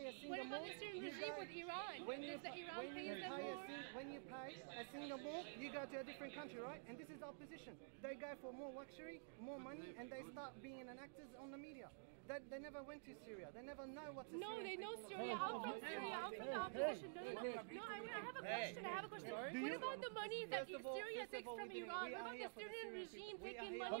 pay a single What about mall, the Syrian regime with Iran? When you, Does the Iran when pay you them pay a sing, when you pay a single mall, you go to a different country, right? And this is the opposition. They go for more luxury, more money, and they start being an actors on the media. They, they never went to Syria. They never know what's. the No, Syrian they know Syria. I'm from Syria. I'm from the opposition. No, no, no. No, I, I have a question. I have a question. What about the money that First of Syria takes from Iran? What about the Syrian Syrian regime people. We are taking money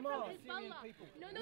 from the Syrian Hezbollah? people. No, no,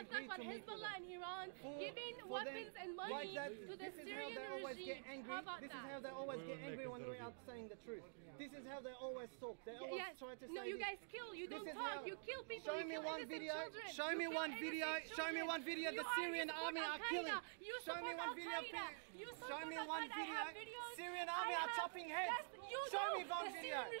We no. We didn't have agree talked about to meet with Hezbollah and Iran For- giving for weapons them, and money like that, to the this is how Syrian they always get regime. angry. How about this that? is how they always get angry when we're saying the truth. This is how they always talk. They always Yes. try to say No, you this. guys kill. You This don't is talk. how- You kill people. Show you me kill one video. Children. Show You me one innocent video. Show me one video. The Syrian army are killing. Show me one video. Al-Qaeda. please. You Show me one Al-Qaeda. I have video. Syrian army are have- chopping heads. Show me one the video. Syrian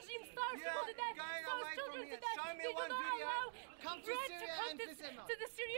regime starves You people are to death. going away from children here. to death. Show me They do one not video. allow Come to bread Syria come and to, listen.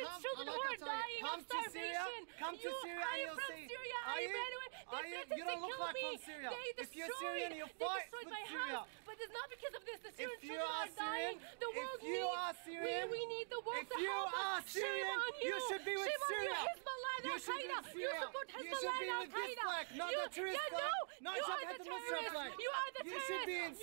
The Syrian Come- children like who are dying come of to Syria. Come to you, Syria I and am you'll from see. Syria. Are I away. They threatened You don't to look kill like me. from Syria. They If you're Syrian, you they fight destroyed with my Syria. house. But it's not because of this. The Syrian If you children are are dying. Syrian, The if world you needs, are Syrian, we, we need the world if to you help are us. Syrian, Shame on you. you should be with Shame Syria. on you, Hezbollah and You should be Al-Qaeda. You Syria. support You Hezbollah should be and Al-Qaeda. not you, the terrorist yeah, flag. No, you are the terrorist. flag. You are the You should be in You are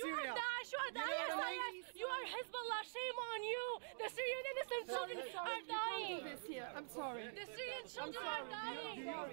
Syria. Daesh. You are the You know what ISIS. You are Hezbollah. Shame on you. The Syrian innocent children are dying. I'm sorry. The Syrian children are dying.